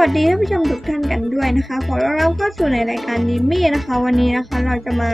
วัสดีท่านผู้ชมทุกท่านกันด้วยนะคะขอต้อนรับเข้าสู่ในรายการดิมมี่นะคะ วันนี้นะคะเราจะมา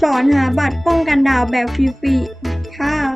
สอนหาบัตรป้องกันดาวแบบฟรีๆภาค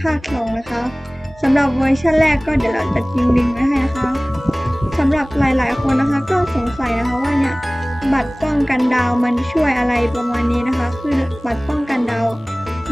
ภาคสองนะคะสำหรับเวอร์ชันแรกก็เดี๋ยวเราจะทิ้งลิงก์ไว้ให้นะคะสำหรับหลายๆ คนนะคะ ก็สงสัยนะคะว่าเนี่ยบัตรป้องกันดาวมันช่วยอะไรประมาณนี้นะคะ คือบัตรป้องกันดาว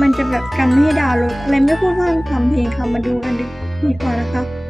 มันจะแบบกันไม่ให้ดาวลดอะไรไม่พูดพร่ำทำเพลงค่ะมาดูกันดีกว่านะคะ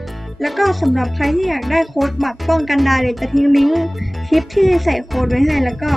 แล้วก็สำหรับใครที่อยากได้โค้ดบัตรป้องกันดาวเดี๋ยวจะทิ้งลิงก์คลิปที่ใส่โค้ดไว้ให้ แล้วก็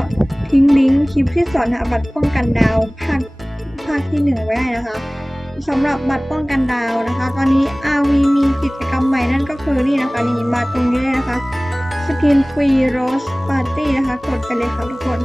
ทิ้งลิงก์คลิปที่สอนหาบัตรป้องกันดาวภาคภาคที่หนึ่งไว้ให้นะคะสำหรับบัตรป้องกันดาวนะคะ ตอนนี้ RV มีกิจกรรมใหม่นั่นก็คือนี่นะคะนี่มาตรงนี้เลยนะคะสกินฟรีโรสปาร์ตี้นะคะ กดไปเลยค่ะทุกคน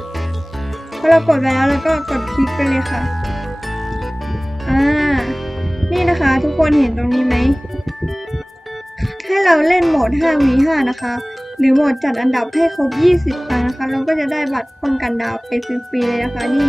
พอเรากดไปแล้วเราก็กดคลิกไปเลยค่ะอ่านี่นะคะ ทุกคนเห็นตรงนี้ไหม ให้เราเล่นโหมด 5v5 นะคะ หรือโหมดจัดอันดับให้ครบ 20 ครั้งนะคะ เราก็จะได้บัตรป้องกันดาวไปฟรีๆเลยนะคะนี่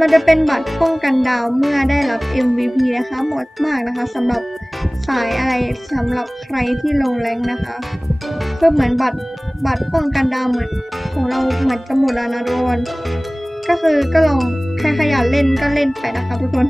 มันจะเป็นบัตรป้องกันดาวเมื่อได้รับ MVP นะคะเหมดมากนะคะสำหรับสายอะไรสำหรับใครที่ลงแรงนะคะก็เหมือนบัตรบัตรป้องกันดาวเหมือนของเราเหมือนจะหมดแล้วนะโดนก็คือก็ลองใครขยันเล่นก็เล่นไปนะคะทุกคน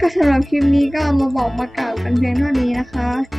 ก็สำหรับคลิปนี้ก็มาบอกมากล่าวกันเพียงเท่านี้นะคะ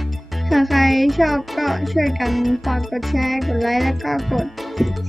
ถ้าใครชอบก็ช่วยกันฝากกดแชร์ กดไลค์ แล้วก็กด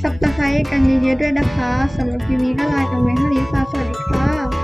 ซับสไครต์กันเยอะๆด้วยนะคะสำหรับคลิปนี้ก็ลากันไปเท่านี้ค่ะสวัสดีค่ะ